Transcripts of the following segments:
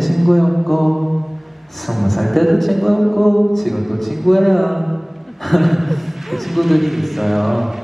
친구였고 스무 살 때도 친구였고 지금도 친구예요. 그 친구들이 있어요.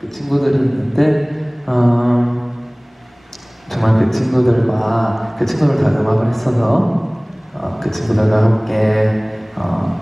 그 친구들이 있는데 어, 정말 그 친구들과 그 친구들 다 음악을 했어서 어, 그 친구들과 함께 어,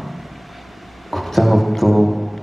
곡 작업도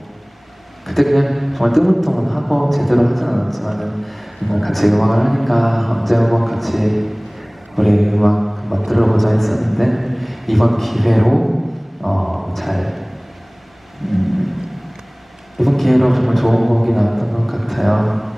그때 그냥 정말 뜨문뜨문 하고 제대로 하진 않았지만은 정말 같이 음악을 하니까 언제 한번 같이 우리 음악 만들어보자 했었는데 이번 기회로 어, 잘 음, 이번 기회로 정말 좋은 곡이 나왔던 것 같아요.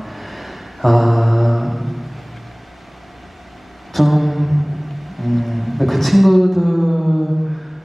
아, 좀, 음, 그 친구들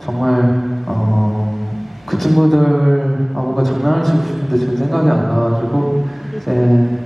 정말 어, 그 친구들 아 뭔가 장난을 치고 싶은데 지금 생각이 안 나가지고 이제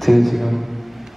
되게 지금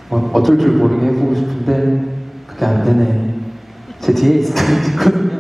뭐 어쩔 줄 모르게 해보고 싶은데 그게 안 되네. 제 뒤에 있을 때 있거든요.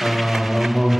어, 너무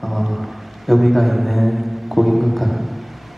어, 의미가 있는 곡인 것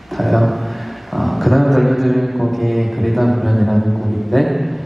같아요. 어, 그 다음 들려드릴 곡이 그리다 보면이라는 곡인데,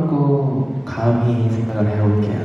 거라고 감히 생각을 해볼게요.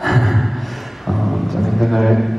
어, 저 생각을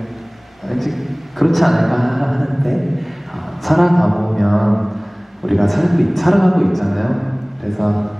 왠지 그렇지 않을까 하는데 어, 살아가 보면 우리가 살고 있- 살아가고 있잖아요. 그래서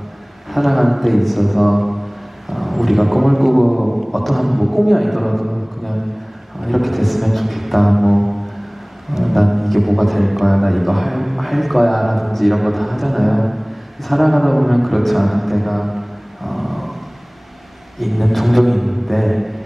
살아가는 데 있어서 어, 우리가 꿈을 꾸고 어떤 뭐 꿈이 아니더라도 그냥 어, 이렇게 됐으면 좋겠다. 뭐 어, 난 이게 뭐가 될 거야, 나 이거 할, 할 거야, 라든지 이런 거 다 하잖아요. 살아가다 보면 그렇지 않을 때가 어, 있는 종종이 있는데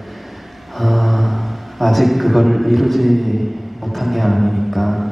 아, 아직 그거를 이루지 못한 게 아니니까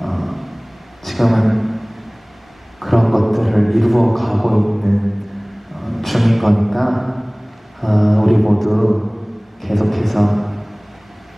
어, 지금은 그런 것들을 이루어 가고 있는 어, 중인 거니까 아, 우리 모두 계속해서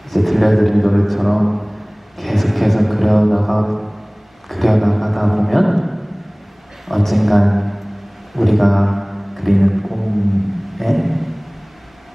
이제 들려드린 노래처럼 계속해서 그려나가 그려나가다 보면 언젠간 우리가 그리는 꿈에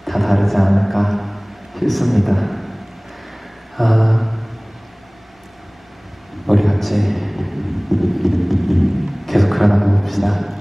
다 다르지 않을까 싶습니다. 아, 우리 같이 계속 그려나가 봅시다.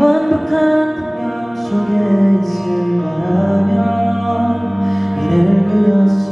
완벽한 풍경 속에 있을 거라면 이래를 그렸어.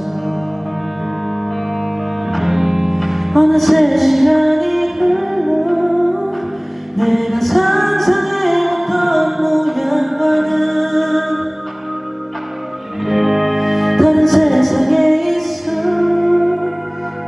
어느새 시간이 흘러 내가 상상해왔던 모양과는 다른 세상에 있어.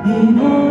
이번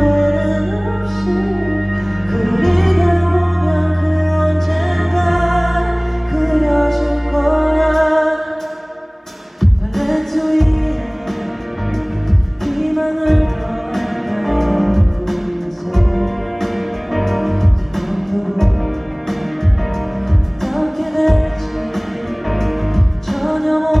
Soñamos